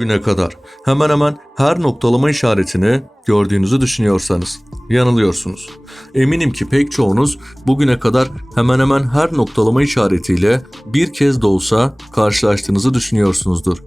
Bugüne kadar hemen hemen her noktalama işaretini gördüğünüzü düşünüyorsanız yanılıyorsunuz. Eminim ki pek çoğunuz bugüne kadar hemen hemen her noktalama işaretiyle bir kez de olsa karşılaştığınızı düşünüyorsunuzdur.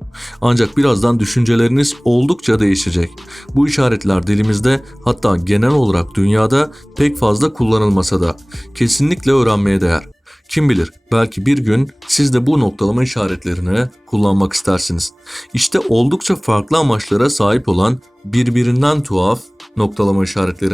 Ancak birazdan düşünceleriniz oldukça değişecek. Bu işaretler dilimizde hatta genel olarak dünyada pek fazla kullanılmasa da kesinlikle öğrenmeye değer. Kim bilir belki bir gün siz de bu noktalama işaretlerini kullanmak istersiniz. İşte oldukça farklı amaçlara sahip olan birbirinden tuhaf noktalama işaretleri.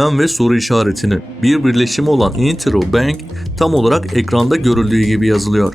Ünlem ve soru işaretinin bir birleşimi olan intro bank tam olarak ekranda görüldüğü gibi yazılıyor.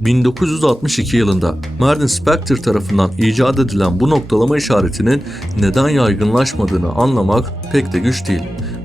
1962 yılında Martin Spector tarafından icat edilen bu noktalama işaretinin neden yaygınlaşmadığını anlamak pek de güç değil.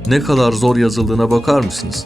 Ne kadar zor yazıldığına bakar mısınız?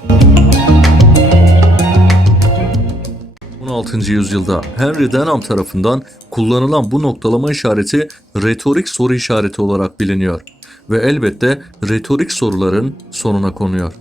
16. yüzyılda Henry Denham tarafından kullanılan bu noktalama işareti retorik soru işareti olarak biliniyor ve elbette retorik soruların sonuna konuyor.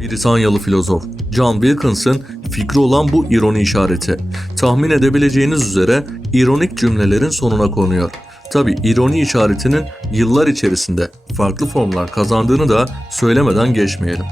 Britanyalı filozof John Wilkinson fikri olan bu ironi işareti. Tahmin edebileceğiniz üzere ironik cümlelerin sonuna konuyor. Tabi ironi işaretinin yıllar içerisinde farklı formlar kazandığını da söylemeden geçmeyelim.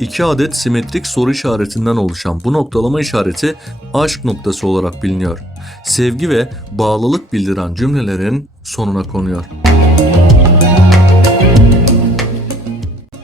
İki adet simetrik soru işaretinden oluşan bu noktalama işareti aşk noktası olarak biliniyor. Sevgi ve bağlılık bildiren cümlelerin sonuna konuyor.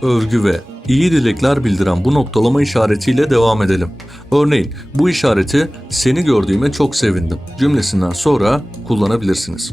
Övgü ve iyi dilekler bildiren bu noktalama işaretiyle devam edelim. Örneğin bu işareti seni gördüğüme çok sevindim cümlesinden sonra kullanabilirsiniz.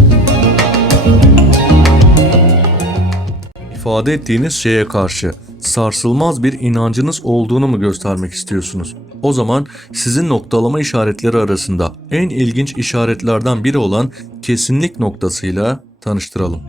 ifade ettiğiniz şeye karşı sarsılmaz bir inancınız olduğunu mu göstermek istiyorsunuz? O zaman sizin noktalama işaretleri arasında en ilginç işaretlerden biri olan kesinlik noktasıyla tanıştıralım.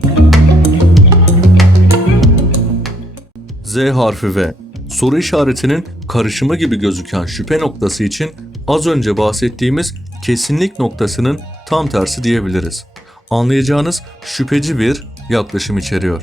Z harfi ve soru işaretinin karışımı gibi gözüken şüphe noktası için az önce bahsettiğimiz kesinlik noktasının tam tersi diyebiliriz. Anlayacağınız şüpheci bir yaklaşım içeriyor.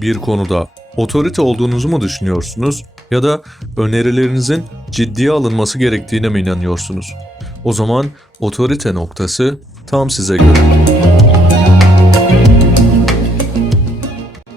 Bir konuda otorite olduğunuzu mu düşünüyorsunuz ya da önerilerinizin ciddiye alınması gerektiğine mi inanıyorsunuz? O zaman otorite noktası tam size göre.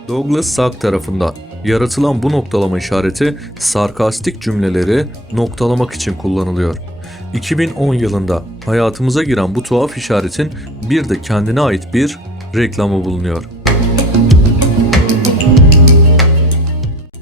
Douglas Sack tarafından yaratılan bu noktalama işareti sarkastik cümleleri noktalamak için kullanılıyor. 2010 yılında hayatımıza giren bu tuhaf işaretin bir de kendine ait bir reklamı bulunuyor.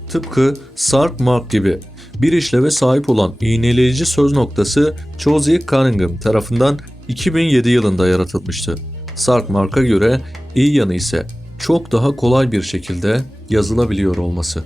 Tıpkı Sark Mark gibi bir işleve sahip olan iğneleyici söz noktası Josie Cunningham tarafından 2007 yılında yaratılmıştı. Sark Mark'a göre iyi yanı ise çok daha kolay bir şekilde yazılabiliyor olması.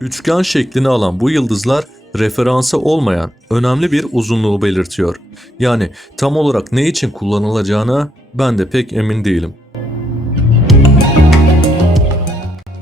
Üçgen şeklini alan bu yıldızlar referansı olmayan önemli bir uzunluğu belirtiyor. Yani tam olarak ne için kullanılacağına ben de pek emin değilim.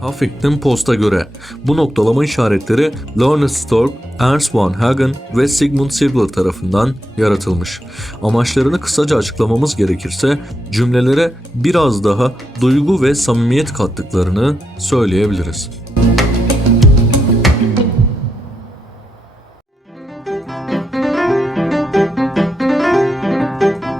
Huffington Post'a göre bu noktalama işaretleri Lawrence Stork, Ernst von Hagen ve Sigmund Ziegler tarafından yaratılmış. Amaçlarını kısaca açıklamamız gerekirse cümlelere biraz daha duygu ve samimiyet kattıklarını söyleyebiliriz.